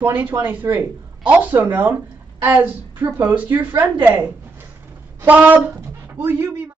2023, also known as Propose to Your Friend Day. Bob, will you be my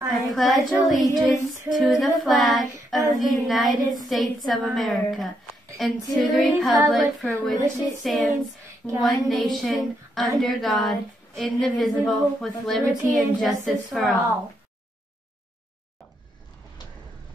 I pledge allegiance to the flag of the United States of America and to the republic for which it stands, one nation, under God, indivisible, with liberty and justice for all.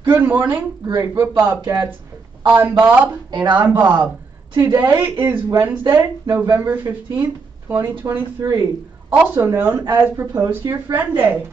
Good morning, Great Brook Bobcats. I'm Bob. And I'm Bob. Today is Wednesday, November 15th, 2023, also known as Propose to Your Friend Day.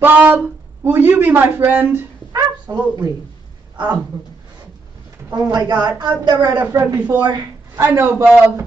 Bob, will you be my friend? Absolutely. Um, oh my god, I've never had a friend before. I know, Bob.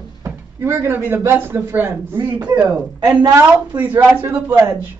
You are going to be the best of friends. Me too. And now, please rise for the pledge.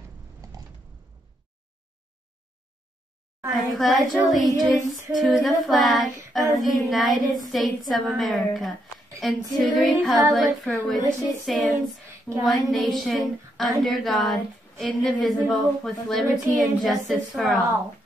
I pledge allegiance to the flag of the United States of America and to the republic for which it stands, one nation, under God, indivisible, with liberty and justice for all.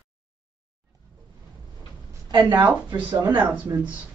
And now for some announcements.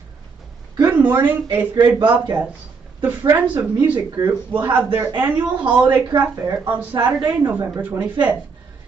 Good morning, 8th grade Bobcats. The Friends of Music group will have their annual holiday craft fair on Saturday, November 25th.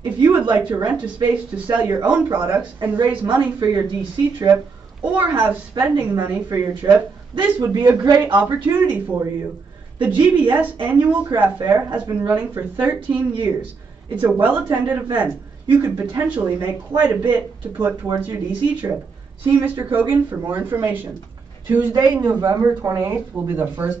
If you would like to rent a space to sell your own products and raise money for your DC trip, or have spending money for your trip, this would be a great opportunity for you. The GBS annual craft fair has been running for 13 years. It's a well attended event. You could potentially make quite a bit to put towards your DC trip. See Mr. Kogan for more information. Tuesday, November 28th will be the first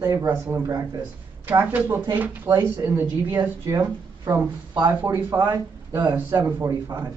day of wrestling practice. Practice will take place in the GBS gym from 5:45 Uh, to 7:45.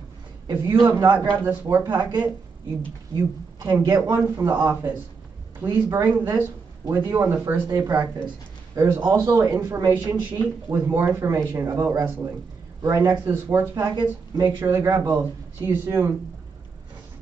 If you have not grabbed the sport packet, you you can get one from the office. Please bring this with you on the first day of practice. There's also an information sheet with more information about wrestling. Right next to the sports packets, make sure to grab both. See you soon.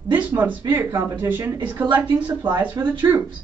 This month's spirit competition is collecting supplies for the troops.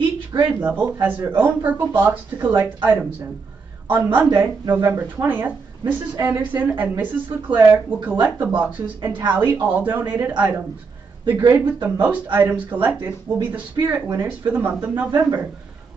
Each grade level has their own purple box to collect items in. On Monday, November 20th, Mrs. Anderson and Mrs. LeClaire will collect the boxes and tally all donated items. The grade with the most items collected will be the spirit winners for the month of November.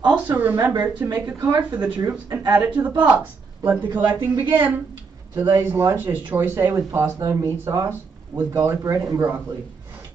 Also remember to make a card for the troops and add it to the box. Let the collecting begin. Today's lunch is choice A with pasta and meat sauce with garlic bread and broccoli.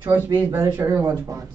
Choice B is better cheddar lunchbox.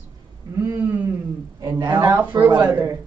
Mmm. And now, And now for weather.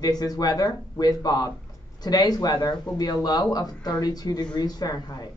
This is weather with Bob. Today's weather will be a low of 32 degrees Fahrenheit.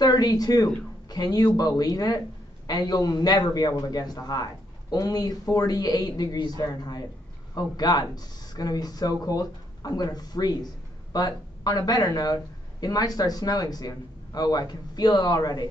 32! Can you believe it? And you'll never be able to guess the high. Only 48 degrees Fahrenheit. Oh god, it's gonna be so cold. I'm gonna freeze. But on a better note, it might start snowing soon. Oh, I can feel it already.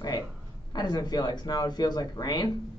Wait, that doesn't feel like snow, it feels like rain.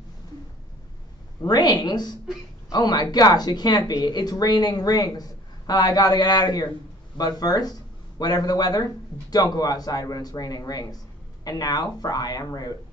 Rings? Oh my gosh, it can't be. It's raining rings. I gotta get out of here. But first, whatever the weather, don't go outside when it's raining rings. And now for I Am Root.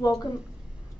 Welcome,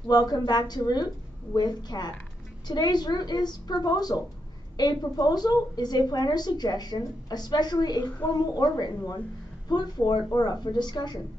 welcome back to Root with Kat. Today's root is proposal. A proposal is a planner's suggestion, especially a formal or written one, put forward or up for discussion.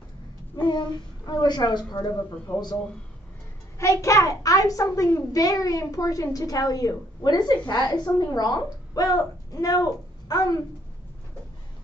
Man, I wish I was part of a proposal. Hey, Kat, I have something very important to tell you. What is it, Kat? Is something wrong? Well, no, um,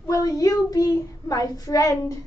will you be my friend?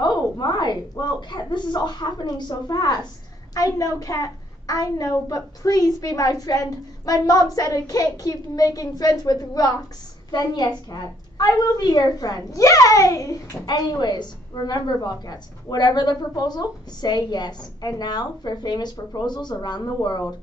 Oh my. Well, Kat, this is all happening so fast. I know, Kat, I know, but please be my friend. My mom said I can't keep making friends with rocks. Then yes, Kat. I will be your friend. Yay! Anyways, remember, Bobcats, whatever the proposal, say yes. And now for famous proposals around the world.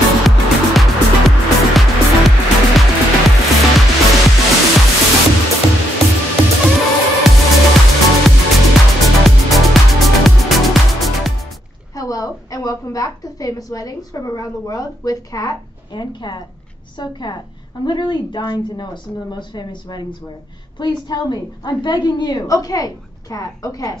Hello, and welcome back to Famous Weddings from Around the World with Kat. and Kat. So, Kat, I'm literally dying to know what some of the most famous weddings were. Please tell me. I'm begging you. Okay, Kat, okay.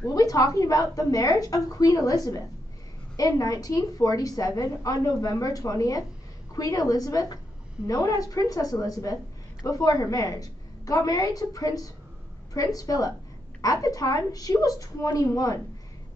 We'll be talking about the marriage of Queen Elizabeth. In 1947, on November 20th, Queen Elizabeth, known as Princess Elizabeth, before her marriage, got married to Prince Prince Philip. At the time, she was 21,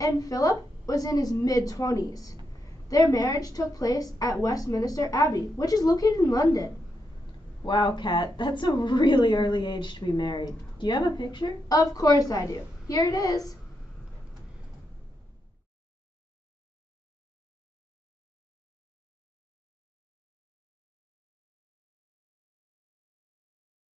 and Philip was in his mid 20s. Their marriage took place at Westminster Abbey, which is located in London. Wow, Kat, that's a really early age to be married. Do you have a picture? Of course I do. Here it is.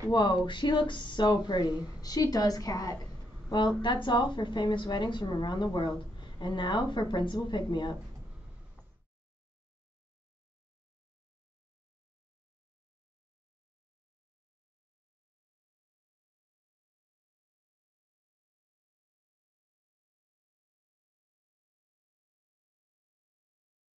Whoa, she looks so pretty. She does, Kat. Well, that's all for famous weddings from around the world. And now for Principal Pick Me Up.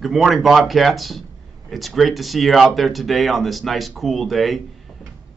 Good morning, Bobcats. It's great to see you out there today on this nice, cool day.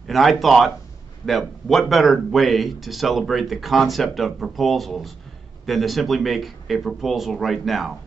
And I thought that what better way to celebrate the concept of proposals than to simply make a proposal right now?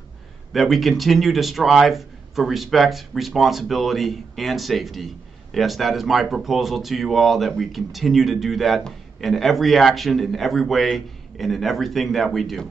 That we continue to strive for respect, responsibility, and safety. Yes, that is my proposal to you all that we continue to do that in every action, in every way, and in everything that we do.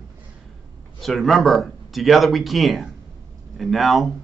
So remember, together we can. And now,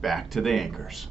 back to the anchors.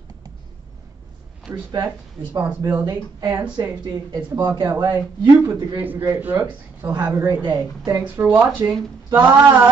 Respect Responsibility, and safety. it's the Bobcat way. You put the great in Great Brooks. So have a great day. Thanks for watching. Bye.